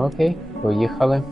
Окей, поїхали.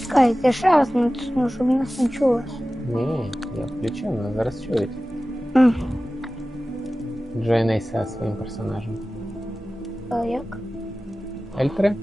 Чекай, я ще раз натисну, щоб нас не чулось. Ні, я включив, але зараз чують. Джейн Ейса своїм персонажем. а як? L3?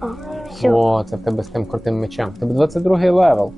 А, все, О, це в тебе з тим крутим мечем. В тебе 22 й левел.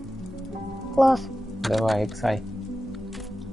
клас. Давай, іксай.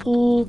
І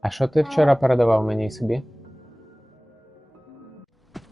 А що ти вчора передавав мені собі?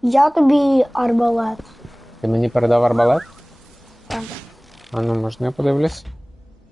Я тобі арбалет. Ти мені передав арбалет? Так. А ну, можна я подивлюсь?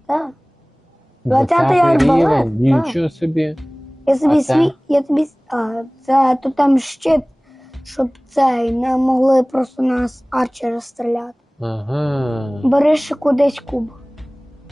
Так. 20-й 20-й арбалет, Нічого собі. Я це? свій, я тобі. А, це то там щит, щоб цей не могли просто нас арчери стріляти. Ага. Бери ще кудись куб.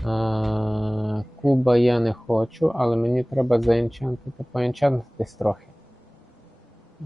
А, куба я не хочу, але мені треба заенчантити, поенчантитись трохи.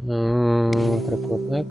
М, Трикутник.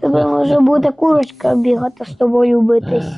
Тебе може буде курочка бігати з тобою битись.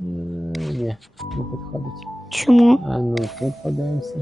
М, Ні, не підходить. Чому? А ну тут подивимося.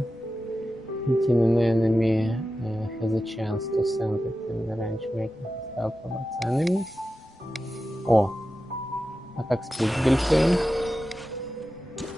An enemy uh, has a chance to send it in the range making his help enemies. О! Збільшуємо.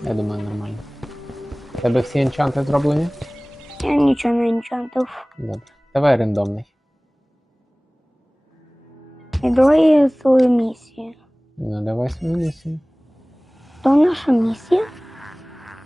Я думаю, нормально. У Тебе всі енчанти зроблені? Я нічого не енчантив. Добре. Давай рандомний. І давай свою місію. Ну, давай свою місію. То наша місія?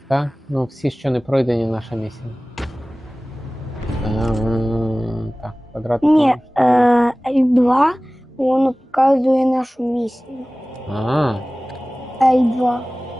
Так? Ну, всі, що не пройдені, наша місія. Ем, Так, квадрат. Ні, е, L2 воно показує нашу місію. А, L2.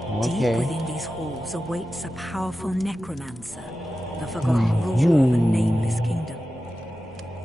Deep окей. within these halls awaits a powerful necromancer, the forgotten ruler of a nameless kingdom.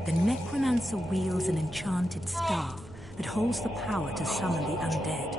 The necromancer wields an enchanted staff that holds the power to summon the undead.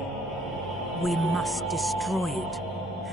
We must destroy it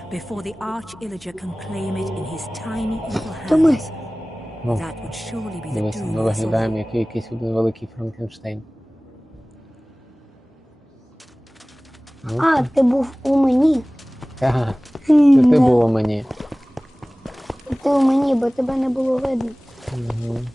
before the arch illager can claim it in his tiny evil hands. Ну, That would surely be the doom ми of us all. виглядаємо як якийсь один великий Франкенштейн. Ну, А, ти був у мені. Ага, це ти да. було мені. Ти у мені, бо тебе не було видно. Мгм.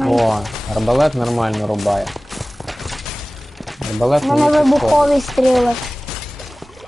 О, арбалет нормально рубає. Арбалет У мене мені підходить. вибухові стріли.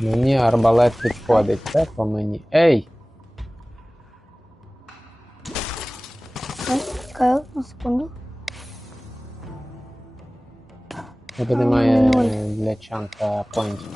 Мені арбалет підходить. Це по мені. Ей! Ай, Чекаю на секунду. Тебе немає для чанка поінтів.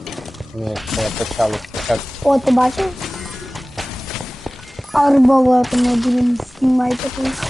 Ми ще почали спочатку. О, ти бачив? Арбалетом знімати тут.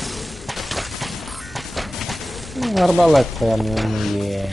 Ну, арбалет не.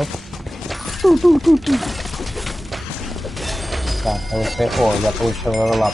Оп, Ту-ту-ту-ту. так, але це. О, я получив левелап.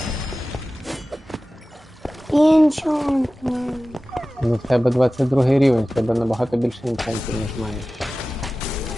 Інчантмент. Ну, в тебе 22 рівень, в тебе набагато більше інцентів, ніж мене.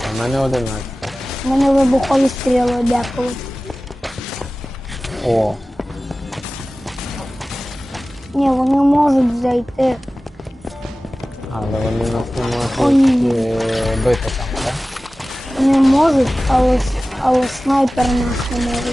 А в мене 11. У мене вибухові стріли деколи. О, Ні, вони можуть зайти. Але вони нас не Ой. можуть е, бити там, так? Вони можуть, але, с- але снайпер нас не може.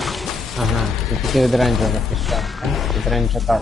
Ага, ти тільки від рейнджа захищав, так? Від рейнджа так.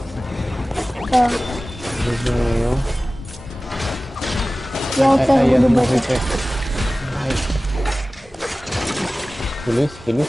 Так. Розумію. Я оце я буду можу бити. йти. Ай. Хилюсь, хилюсь.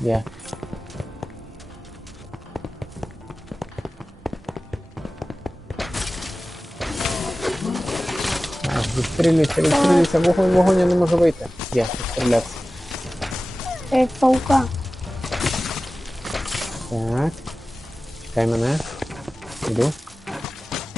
Є. Відстрілюйся, відстрілюйся, вогонь, вогонь, я не можу вийти. Є, відстрілятися. Це як паука. Так. Чекай мене. Іду.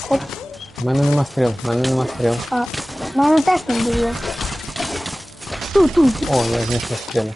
Оп. У мене нема стріл, у мене нема стріл. А, в мене теж не було. Ту-ту. О, я знайшов стріли.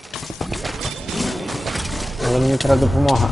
Але мені треба допомога.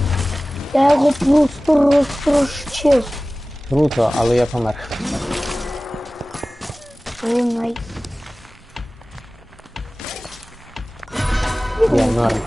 Я його просто розтрощив. Круто, але я помер. Ой, най. Я норм.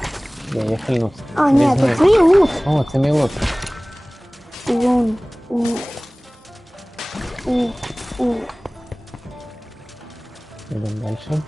Я, я хильнувся. А, ні, Візьми. це твій лут. О, це мій лут. Вон. У. У. У. Йдемо далі.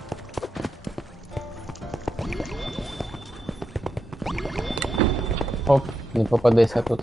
Оп, не попадися тут.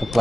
Тут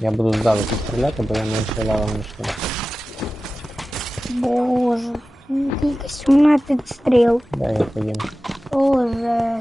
Я буду здалеку стріляти, бо я менше левел, ніж ти. Боже. ну, 17 стріл. Дай я поїм. Боже.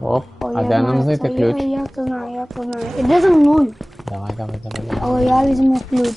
Оп, Ой, а я де нам знаю знайти ключ? Я, я то знаю, я то знаю. Іди за мною, Давай, давай, давай, давай. але я візьму ключ.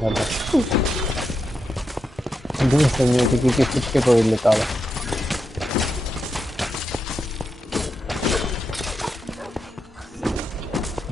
Добре. Дивися, в нього такі кісточки повідлітали.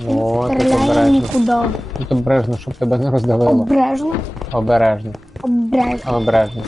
Тут Стріляє обережно. нікуди. Тут обережно, щоб тебе не роздавило. Обережно, Обережно. обережно. Обережно.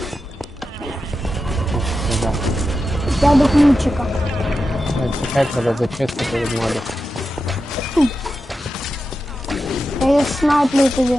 Я до ключика. Е, Чекай, треба зачистити від модів. Я їх снайплю тобі.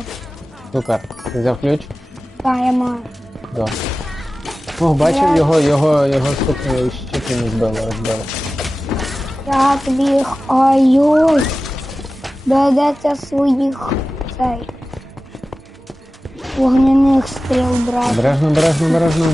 Супер. Ти взяв ключ? Так, я маю. Да. О, бачив його, його, його стукнули щеки не збило, розбило. Я тобі їх. Ой-ой. Доведеться своїх цей. Вогняних стріл брати. Обережно, обережно, обережно.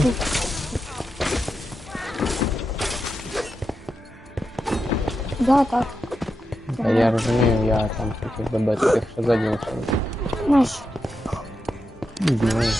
Да, так. Та я розумію, я там хотів добити тих, що ззаді лишилися. Знаєш, Не знаю.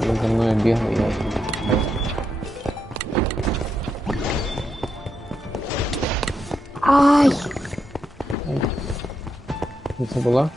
Вони за мною бігли, я їх не бив. ай. Це було?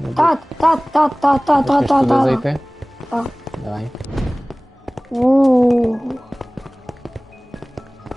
Ну, Та, та, та, та, та, та, та, туди та. зайти? Так. Давай. У,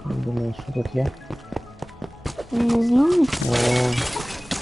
Думаю, що тут є. Не знаю.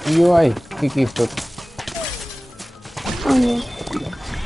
О, Йой, скільки їх тут. О, ні.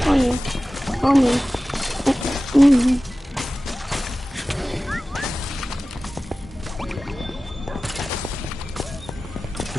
О, ні. О, ні. Мгм.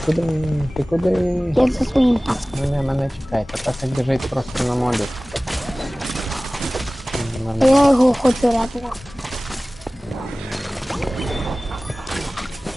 Куди? Ти куди? Я за своїм. Мене, мене чекай, та пасик біжить просто на моді. А я його хочу рятувати.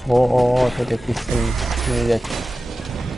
О, о, о, тут якісь сильні сидять.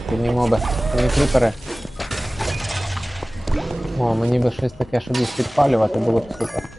Сильні моби. Сильні кріпери. О, мені би щось таке, щоб їх підпалювати, було б супер.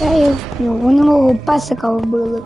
Я їх вб'ю. Вони мого песика вбили.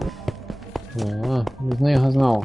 О, візьми його знову.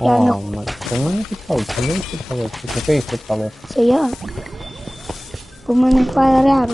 Я О, не- ми- це мене підпалив, це він підпалив, чи це ти їх підпалив? Це я. У мене фаєряру.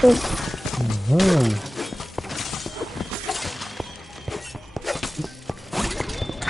Тобто, Угу.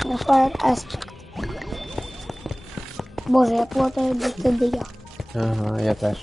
на фаєр аспект. Боже, я плутаю, де це де я. Ага, я теж.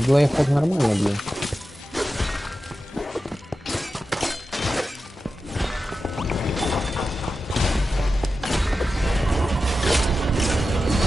Тут Блейд так нормально б'є.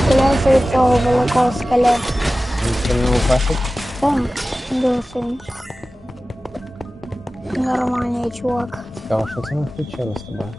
Стріляюся від цього великого скеля. Він сильно упашить. Так, досить. Нормальний чувак. Цікаво, що це ми включили з тобою?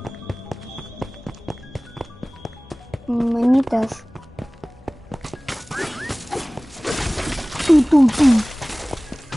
Ту-ту-ту.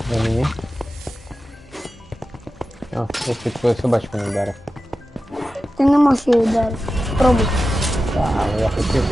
Де мені? О, я під твою собачку не вдарив. Ти не можеш її вдарити. Спробуй. Так, але я хотів.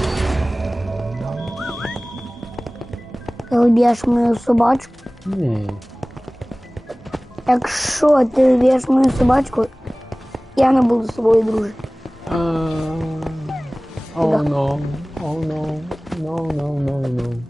Ти вб'єш мою собачку. Ні. Якщо ти вб'єш мою собачку, я не буду з тобою дружити. А, Oh no, oh no, no, no, no, no.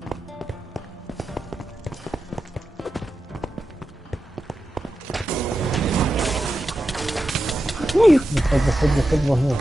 Ні. Виходь, виходь, виходь вогню.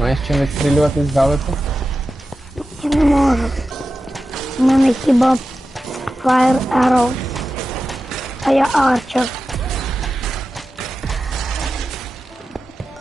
Маєш чим відстрілювати здалеку? Я не можу. У мене хіба Fire Arrow. А я Арчер.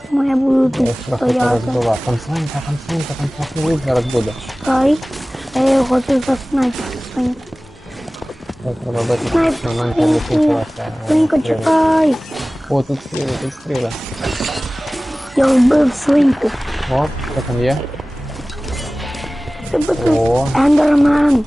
Тому я буду тут їх стояти. порозбивав. Там свинка, там свинка, там лук зараз буде. Чекай. Я його хочу заснайпити. Свинька. Це треба бити, Снайп, що в мене свиньку. закінчилася. е, Свинька, стріли. чекай. О, тут стріли, тут стріли. Я вбив свиньку. О, що там є? Це буде О. Ендермен.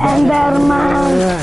Ендермен. Е,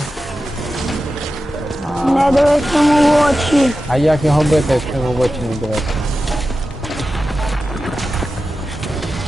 Не дивись йому в очі. А як його бити, якщо йому в очі не дивитися?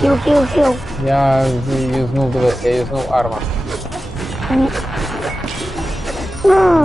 Хіл, хіл, хіл. Я юзнув, дивись, я юзнув арма.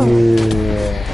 Є.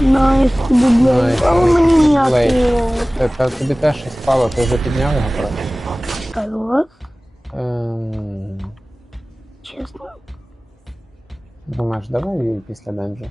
Найс, блейд. Найс, Але мені ніяк не Та, та тобі теж щось впало, ти вже підняв його просто. скажу. Ем, Чесно. думаєш, давай після денджу?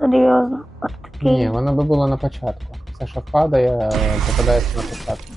Серйозно. От такий. Ні, воно би було на початку. Все, що падає, попадається на початку.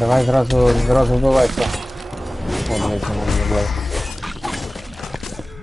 Давай зразу, зразу вбивай цього. О, блядь, не блядь.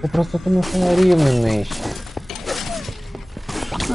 Ти просто тому що на рівень нижче.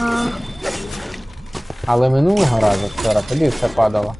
А, Але минулого разу вчора тобі все падало.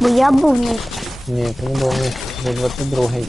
бо я був нижче. Ні, ти не був нижче, це 22-й.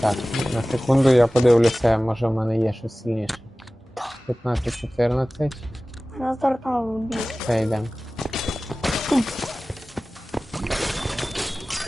Так, на секунду я подивлюся, може в мене є щось сильніше. 15-14, На стартовому бій. це йдемо.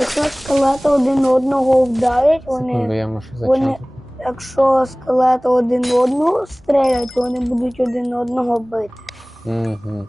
Якщо скелети один одного вдарять, Секунду, вони. я Вони, якщо скелети один одного стрілять, то вони будуть один одного бити. Угу.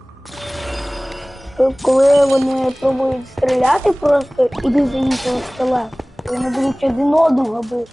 Коли вони пробують стріляти просто іди за іншого скелета, то вони будуть один одного бити.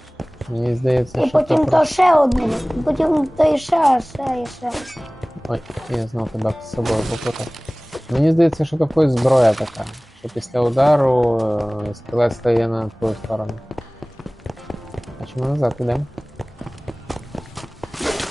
Мені здається, І що потім то ще одного, і потім то і ще, ще, і ще. Ой, я знов тебе з собою попутав. Мені здається, що то якась зброя така, що після удару е, скелет стає на твою сторону. А чому назад ідемо?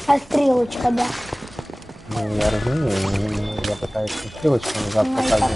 А стрілочка, де? Ну, я розумію, я питаю, що стрілочка назад Ну, показує.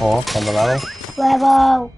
О, побалали. Левел.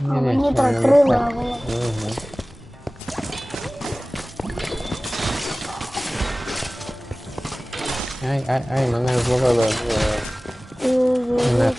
Мені то три левели. Угу. Ай, ай, ай, мене зловили. е, Не.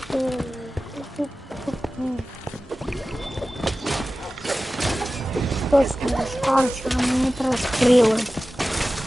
Точно, арчера, мені треба стріли.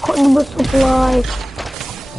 Хоч би суплай.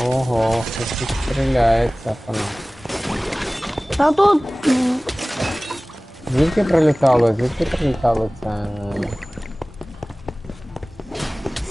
Ого, хтось тут стріляється по нам. Та тут м, Звідки прилітало? Звідки прилітало це?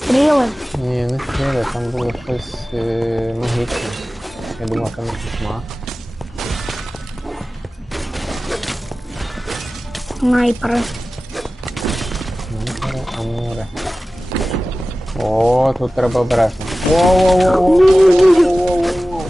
Стріли. Ні, не стріли, там було щось е, магічне. Я думав, там якийсь маг. Снайпери. Амуре, амуре. О, тут треба обережно. Воу-воу-воу-воу-воу-воу-воу.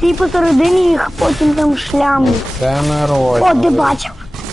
Ти посередині їх потім там шлям. Це ми О, ти бачив.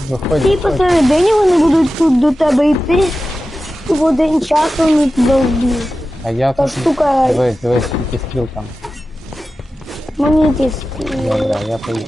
Виходь, Ти виходь. посередині вони будуть тут до тебе йти. І в один час вони тебе вб'ють. А я Та тут... штука Дивись, дивись, скільки стріл там. мені ті стріли. Добре, я поїм.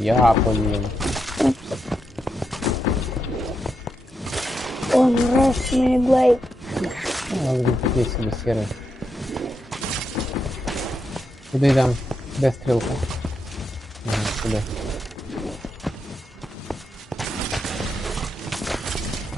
Я поїм. О, нарешті мені блейд. Але такий собі сірий. Куди йдемо? Де стрілка? Ага, сюди.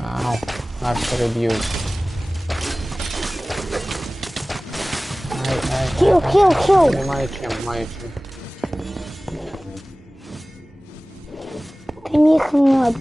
Ау, арчери б'ють. Ай, ай, Хіл, хіл, хіл. немає чим, маю чим. Ти міг не.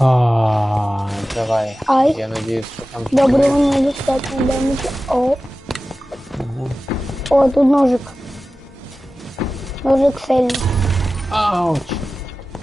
А, давай. Ай. Я надіюсь, що там Добре, воно достатньо демеджу. О, Ага. о, тут ножик. Ножик сильний. Ауч!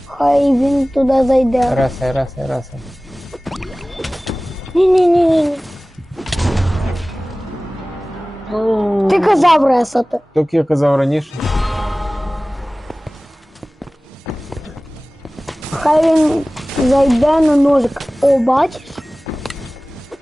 Хай він туди зайде. Ресай, ресай, ресай. Ні-ні-ні. Ти казав ресати. Так я казав раніше. Хай він зайде на ножик. О, бачиш?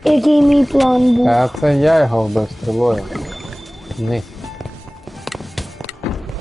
Який мій план був. Та це я його вбив стрілою. Вниз.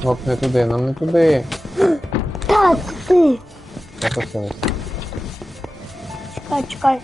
Оп, не туди, нам не туди. Так, ти. Запустились. Чекай, чекай.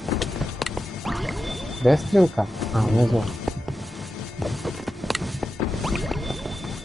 Де стрілка? А, внизу.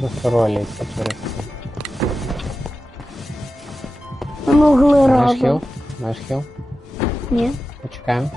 Просто роляться через це. Ми могли Маєш хіл? разом. Маєш хіл? Ні. Почекаємо.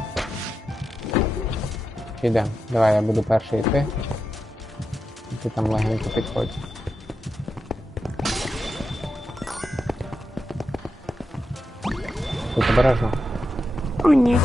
Підемо. Давай, я буду перший йти. І Ти там легенько підходь. Тут обережно. О, ні.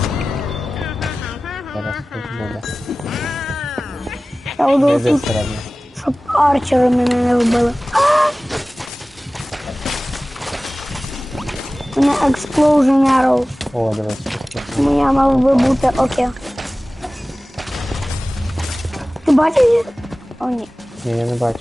зараз тут буде. Я буду Іди тут, щоб мене не вбили. У мене Explosion Arrow. О, дивись, щось тут. Тому я мав би бути окей. Ти бачиш їх? О, ні. Ні, я не бачу.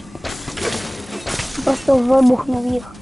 Просто вибухнув їх.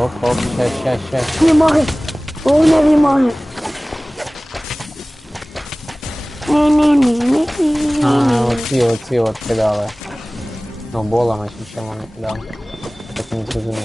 Оп, оп, ще, ще, ще. Вімоги. Повне вімоги. Ні-ні-ні-ні-ні. А, оці, оці от кидали. Ну, болами чи чим вони кидали. Так не зрозумів.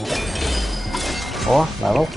О, левел.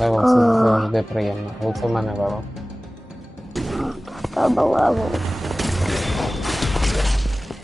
Левел це завжди приємно. Але це в мене левел. Тебе левел.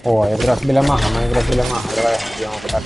О, якраз біля мага, ми якраз біля мага. Давай йдемо так.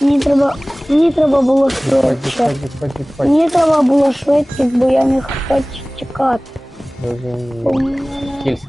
Мені треба, мені треба було швидше. відходь. Мені треба було швидкість, бо я не хотів чекати. Бо, Розумію. мене- Кілься.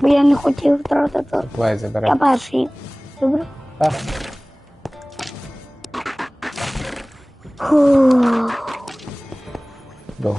бо я не хотів втратити. Лей Я забере. перший. Добре? Так. Фух. До.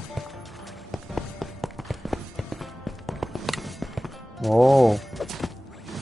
Оу,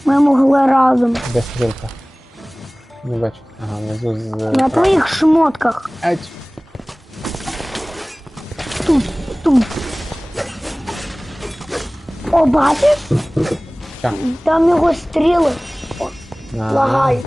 Ми могли разом. де стрілка? Не бачу. Ага, внизу з... На твоїх шмотках. Ать. Тут, тут. О, бачиш? Що? Там його стріли. О, На. лагають.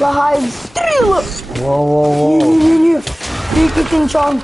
Лагають стріли. Воу-воу-воу. Ні-ні-ні. Тільки кінчан.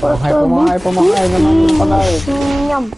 Помагай, помагай, помагай, на мене нападають. Ням.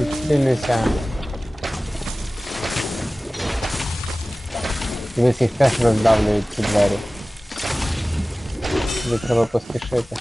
Відстрілюйся. Дивись, їх теж роздавлюють ці двері. Тобі треба поспішити.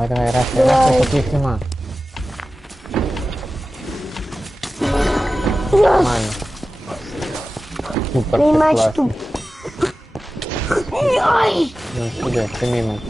Давай, давай, раз, раз, Давай. поки їх нема. Yes. Нормально. Супер, Мій це меч класно. тут. Ай! Ну сюди, це мій меч.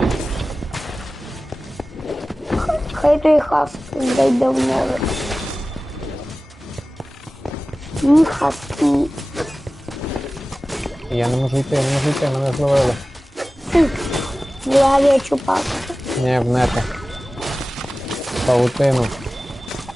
Хай той хаск зайде в море. Ні хаски. Я не можу йти, я не можу йти, мене зловили. Лавія паску. Не, в нети. Паутину.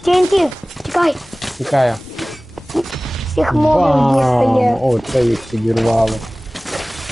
Тінті, тікай. Тікаю. Всіх дістає. О, це їх підірвало.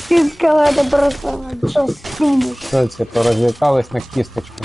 Ці скелети просто частину. Що це? Порозлітались на кісточку.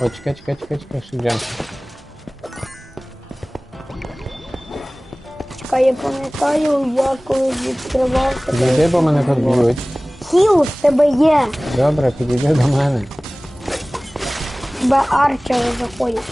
Ой, чекай, чекай, чекай, чекай, шиджан. Чекай, я пам'ятаю, я колись відкривав Підійди, бо мене тут б'ють. Хіл в тебе є. Добре, підійди до мене. Тебе арчери заходять.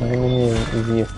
Дай мені з'їсти.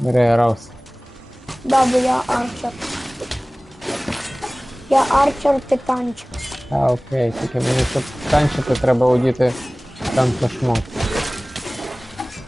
Бери Раус. Да, бо я арчер. Я арчер титанчик. А, окей, тільки мені щоб танчити, треба одіти танкошмот.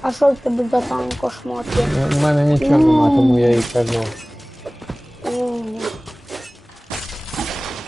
А що в тебе за танко шмот є? Ну, У мене нічого нема, тому я і кажу.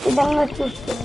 Ідемо на цю сторону.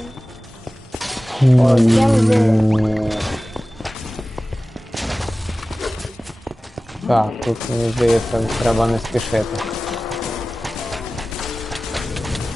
Так, тут мені здається, треба не спішити.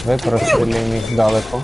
Ви прострілюємо їх далеко.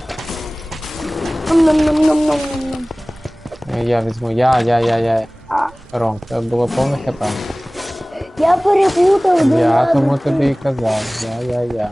Я візьму. Я, я, я, я. Ром, це було повне хп. я перепутав до Я тому тобі і казав. Я, я, я.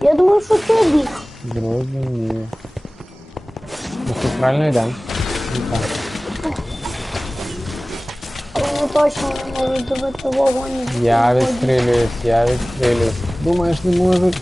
Я думав, що ти біг. Зрозумів. Ну тут правильно йдемо. Ну, так. Точно не можу добити вогонь. Я відстрілююсь, я відстрілююсь. Думаєш, не можуть?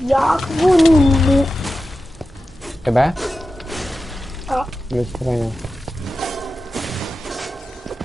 Як вони. Тебе? Плюс прийняв.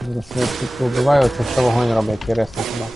Зараз я тут вбиваю, це що вогонь робить, інтересно хіба.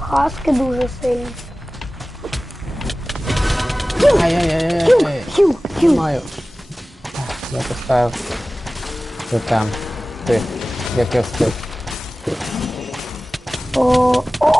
хаски дуже сильні. Ай-яй-яй-яй. Хю, хю. Маю. Я поставив. Ти там. Ти. Як я встиг. О, о,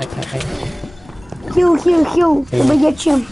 Ай, ай, ай. Хіл, хіл, хіл. Тебе є чим?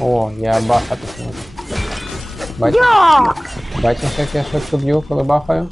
О, я бахатись можу. Бач, Я! бачиш, як я швидко б'ю, коли бахаю?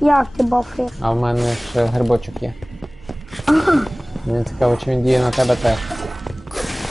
Як ти бафаєш? А в мене ще грибочок є. Мені цікаво, чи він діє на тебе теж.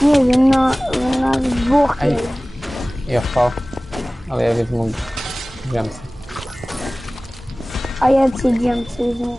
Ні, він на, він на двох Ай. є. Я впав. Але я візьму джемси. А я ці джемці візьму.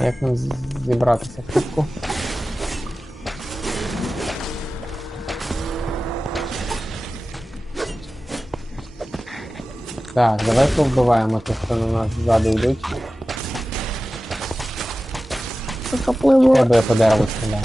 А Як нам з- зібратися в кубку? Так, давай повбиваємо тих, хто на нас ззаду йдуть. Треба я по дереву стріляю.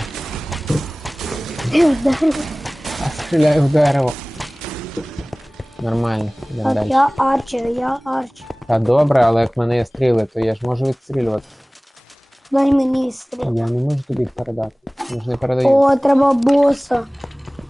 А стріляю в дерево. Нормально, йдемо Так, далі. я арчер, я арчер. Та добре, але як в мене є стріли, то я ж можу відстрілювати. Дай мені стріл. Я не можу тобі їх передати. Я ж не передаю. О, треба боса.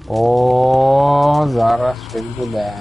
О, зараз щось буде.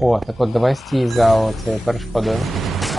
О, так от давай стій за оцією перешкодою.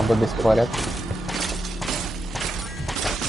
Або десь поряд.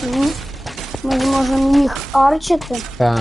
Мгм. Ми зможемо їх арчити, Так,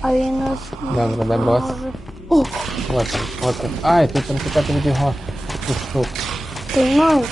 а він нас добре, де бос? може. О, От він, от він. Ай, тут там тікати від його штук. ти знаєш?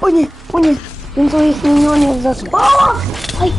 О, ні, о, ні. Він своїх міньонів заспав. Ай,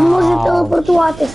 він може телепортуватись.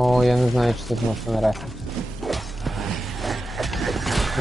О, я не знаю, чи ти зможеш нарести.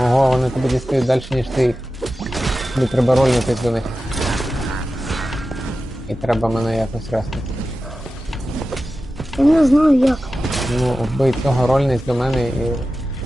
Ого, вони тебе дістають далі, ніж ти їх. Тобі треба рольнутись до них. І треба мене якось рести. Я не знаю як. Ну, вбий цього рольниць до мене і.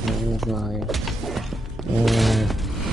ну, Не знаю.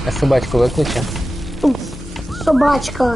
А собачку викличе? Собачка.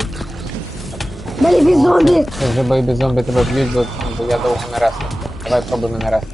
Бейбі зомбі. Це вже бейбі зомбі тебе б'ють, бо, я довго не ресту. Давай пробуй мене рести.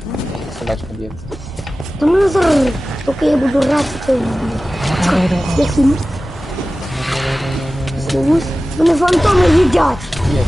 Собачка б'ється. Та мене зараз, поки я буду рацити. Я сім. Слусь. Мене фантоми їдять. Є,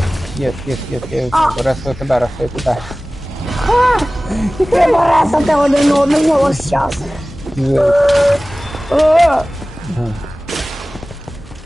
є, є, є, є. А. Рестую тебе, рестую тебе. Ха! Треба ресати один одного ось час. Е,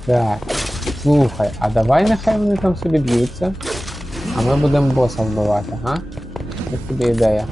Так. Слухай, а давай нехай вони там собі б'ються, а ми будемо боса вбивати, га? Як тобі ідея?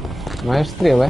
Маєш стріли?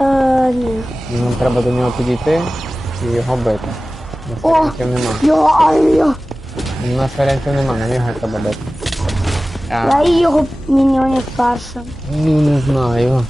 Е, ні. Нам треба до нього підійти і його бити. У нас О! варіантів нема. Його армія. У нас варіантів нема, нам його треба бити. А, Я і його міньонів першим. ну не знаю.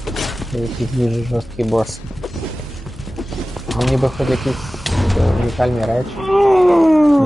Це якийсь дуже жорсткий бос. Мені би хоч якісь е, унікальні речі.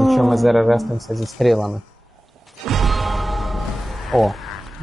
Нічого ми зараз рестимося зі стрілами. О,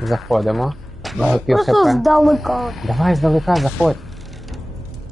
заходимо. Мого пів Просто хп. здалека. Давай здалека, заходь.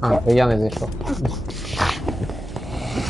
А, то я не зайшов.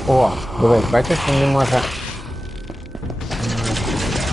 О, дивись, бачиш, він не може.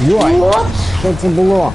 Йой! От, Що це було?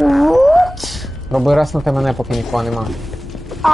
от. Пробуй раснути мене, поки нікого нема. А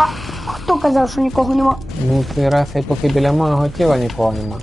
хто казав, що нікого нема? Ну ти расай, поки біля мого тіла нікого нема.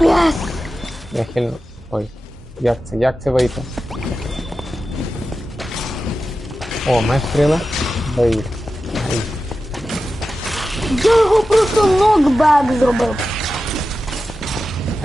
Єс. Я хильну. Ой, як це? Як це вийти? О? Бий. їх. Ай. Я його просто нокбек зробив.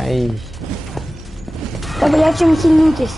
Ай, Треба я чим хильнутись.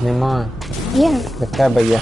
нема. Є. Для тебе є.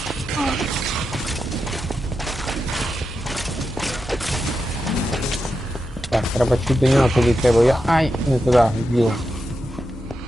Так, треба чуть до нього підійти, бо я. Ай, не туди, вбив.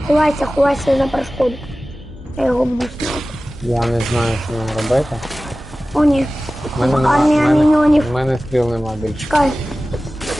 Ховайся, ховайся за перешкоду. Я його буду сняти. Я не знаю, що нам робити. О, ні. Мене нема, Армія в мене, міньонів. в мене стріл нема більше. Чекай.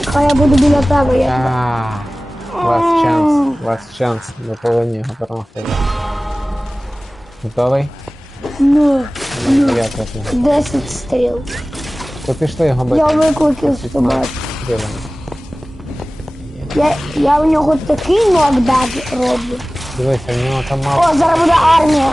Хай я буду біля тебе. Я... А, chance, last chance. Ми повинні його перемогти. Готовий? Ну, Я теж не. 10 стріл. То пішли його бити. Я викликав. Стрілами. Я, я в нього такий нокбек роблю. Дивися, в нього там мало. О, зараз буде армія.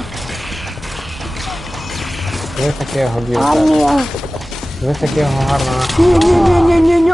Дивись, як я Ви б'ю. гарного. Ні-ні-ні-ні-ні.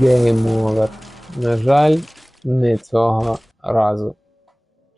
Game over. На жаль, не цього разу.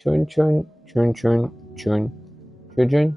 Чунь-чунь, чунь-чунь, чунь. Чунь-чунь.